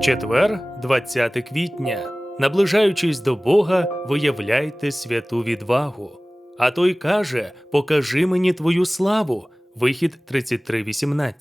Четвер, 20 квітня. Наближаючись до Бога, виявляйте святу відвагу. А той каже: Покажи мені твою славу. Вихід 33.18.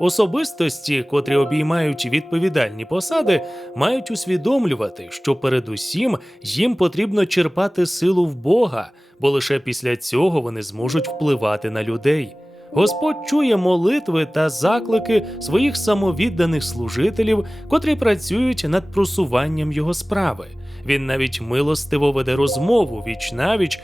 Особистості, котрі обіймають відповідальні посади, мають усвідомлювати, що передусім їм потрібно черпати силу в Бога, бо лише після цього вони зможуть впливати на людей. Господь чує молитви та заклики своїх самовідданих служителів, котрі працюють над просуванням його справи. Він навіть милостиво веде розмову віч навіч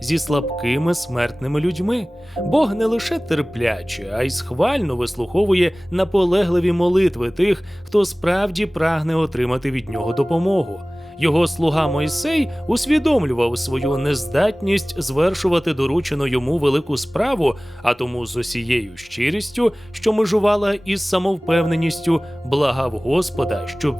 зі слабкими смертними людьми. Бог не лише терпляче, а й схвально вислуховує наполегливі молитви тих, хто справді прагне отримати від нього допомогу. Його слуга Мойсей усвідомлював свою нездатність звершувати доручену йому велику справу, а тому з усією щирістю, що межувала із самовпевненістю, благав Господа, щоб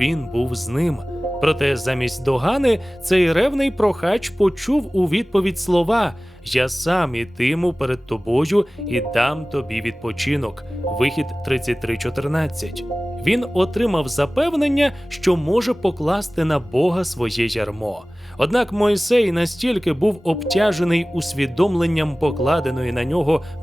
він був з ним. Проте замість догани цей ревний прохач почув у відповідь слова: Я сам ітиму перед тобою і дам тобі відпочинок. Вихід 33.14. Він отримав запевнення, що може покласти на Бога своє ярмо. Однак Мойсей настільки був обтяжений усвідомленням покладеної на нього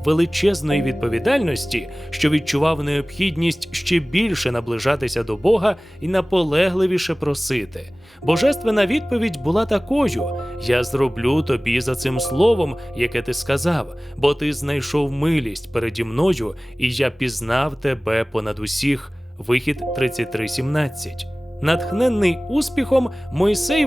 величезної відповідальності, що відчував необхідність ще більше наближатися до Бога і наполегливіше просити. Божественна відповідь була такою: Я зроблю тобі за цим словом, яке ти сказав, бо ти знайшов милість переді мною, і я пізнав тебе понад усіх. Вихід 33.17. Натхненний успіхом, Мойсей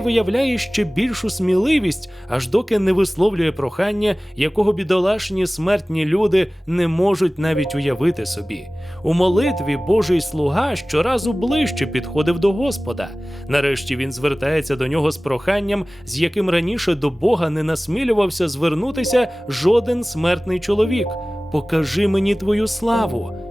виявляє ще більшу сміливість, аж доки не висловлює прохання, якого бідолашні смертні люди не можуть навіть уявити собі. У молитві Божий слуга щоразу ближче підходив до Господа. Нарешті він звертається до нього з проханням, з яким раніше до Бога не насмілювався звернутися жоден смертний чоловік. Покажи мені твою славу.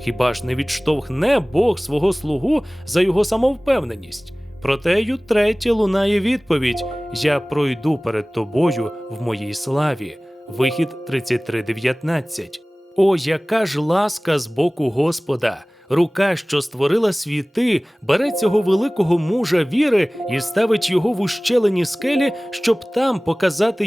Хіба ж не відштовхне Бог свого слугу за його самовпевненість? Проте й утретє лунає відповідь: Я пройду перед тобою в моїй славі. Вихід 33.19. О, яка ж ласка з боку Господа! Рука, що створила світи, бере цього великого мужа віри і ставить його в ущелені скелі, щоб там показати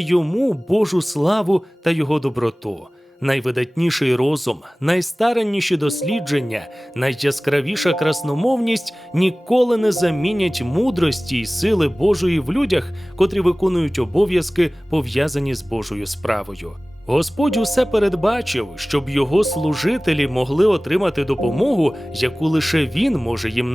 йому Божу славу та його доброту найвидатніший розум, найстаранніші дослідження, найяскравіша красномовність ніколи не замінять мудрості й сили Божої в людях, котрі виконують обов'язки, пов'язані з Божою справою. Господь усе передбачив, щоб його служителі могли отримати допомогу, яку лише він може їм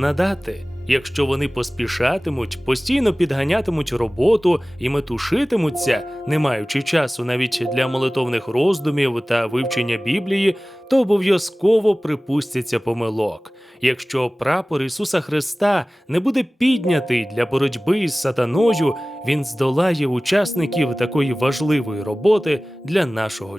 надати. Якщо вони поспішатимуть, постійно підганятимуть роботу і метушитимуться, не маючи часу навіть для молитовних роздумів та вивчення Біблії, то обов'язково припустяться помилок. Якщо прапор Ісуса Христа не буде піднятий для боротьби із сатаною, він здолає учасників такої важливої роботи для нашого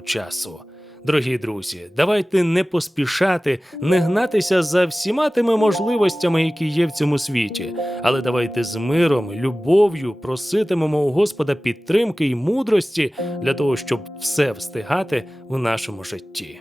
часу. Дорогі друзі, давайте не поспішати, не гнатися за всіма тими можливостями, які є в цьому світі, але давайте з миром, любов'ю проситимемо у Господа підтримки і мудрості для того, щоб все встигати в нашому житті.